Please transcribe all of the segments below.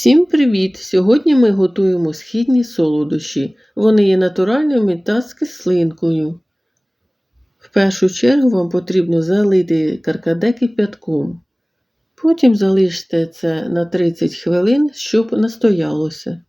Всім привіт! Сьогодні ми готуємо східні солодощі. Вони є натуральними та з кислинкою. В першу чергу вам потрібно залити каркаде кип'ятком. Потім залиште це на 30 хвилин, щоб настоялося.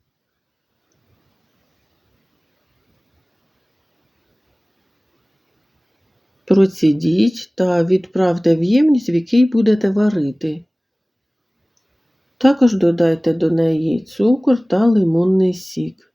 Процідіть та відправте в ємність, в якій будете варити. Також додайте до неї цукор та лимонний сік.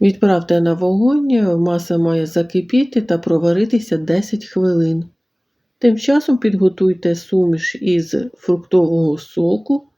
Відправте на вогонь, маса має закипіти та проваритися 10 хвилин. Тим часом підготуйте суміш із фруктового соку.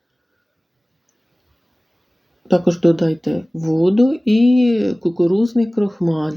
Також додайте воду і кукурузний крохмаль.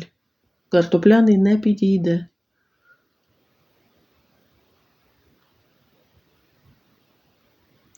Картопляний не підійде.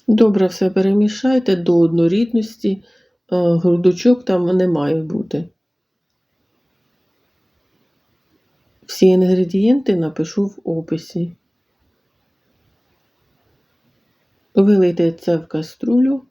Добре все перемішайте до однорідності, е, грудочок там не має бути. Всі інгредієнти напишу в описі. Вилийте це в каструлю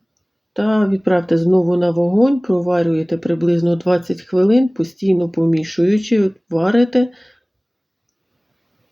та відправте знову на вогонь, проварюєте приблизно 20 хвилин, постійно помішуючи, варите.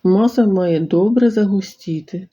Маса має добре загустіти.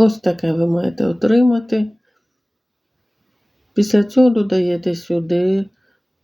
Ось таке ви маєте отримати. Після цього додаєте сюди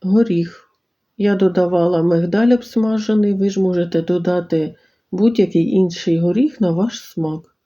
горіх. Я додавала мигдаль обсмажений, ви ж можете додати будь-який інший горіх на ваш смак.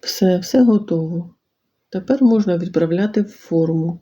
Все, все готово. Тепер можна відправляти в форму.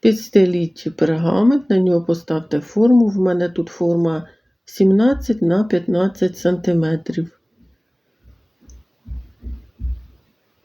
Підстеліть пергамент, на нього поставте форму. В мене тут форма 17 на 15 сантиметрів.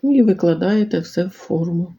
І викладаєте все в форму.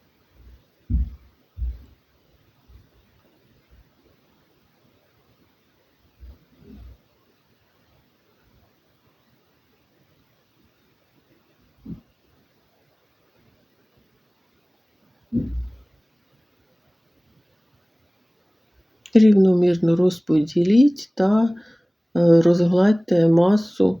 Рівномірно розподіліть та е, розгладьте масу.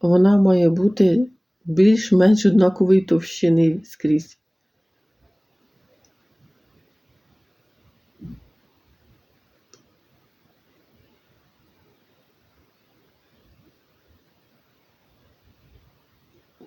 Вона має бути більш-менш однакової товщини скрізь.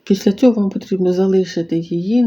Після цього вам потрібно залишити її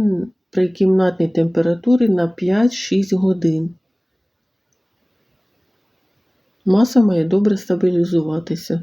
при кімнатній температурі на 5-6 годин. Маса має добре стабілізуватися.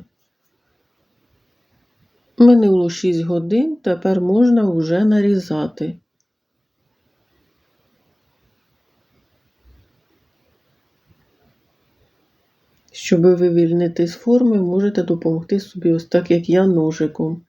Минуло 6 годин, тепер можна вже нарізати. Щоб вивільнити з форми, можете допомогти собі ось так, як я ножиком.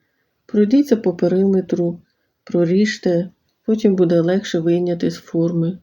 Пройдіться по периметру, проріжте, потім буде легше вийняти з форми.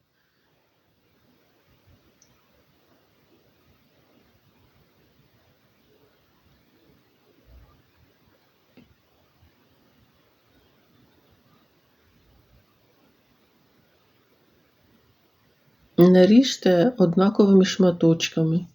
Наріжте однаковими шматочками.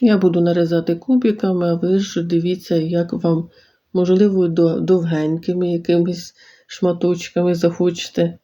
Я буду нарізати кубиками, а ви ж дивіться, як вам, можливо, довгенькими якимись шматочками захочете.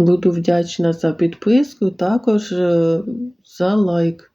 Буду вдячна за підписку, також е, за лайк.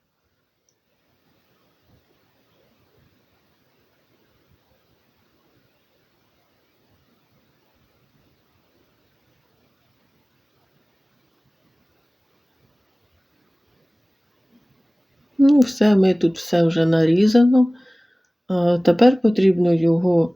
Ну, все, ми тут все вже нарізано. Тепер потрібно його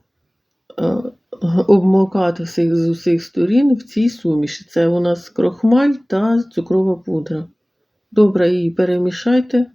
е, обмокати всіх з усіх сторін в цій суміші. Це у нас крохмаль та цукрова пудра. Добре її перемішайте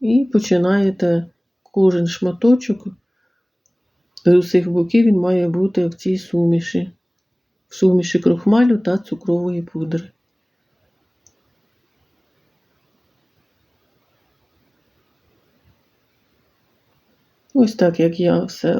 і починаєте кожен шматочок з усіх боків він має бути в цій суміші, в суміші крохмалю та цукрової пудри. Ось так, як я все е,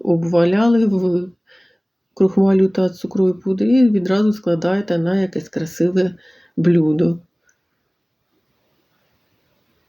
обваляли в крохмалю та цукрової пудри і відразу складаєте на якесь красиве блюдо.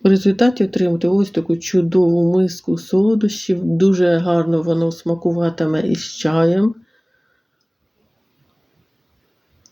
В результаті отримати ось таку чудову миску солодощів. Дуже гарно воно смакуватиме із чаєм.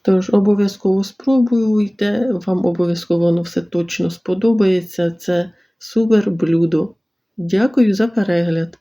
Тож обов'язково спробуйте, вам обов'язково воно все точно сподобається. Це супер блюдо. Дякую за перегляд!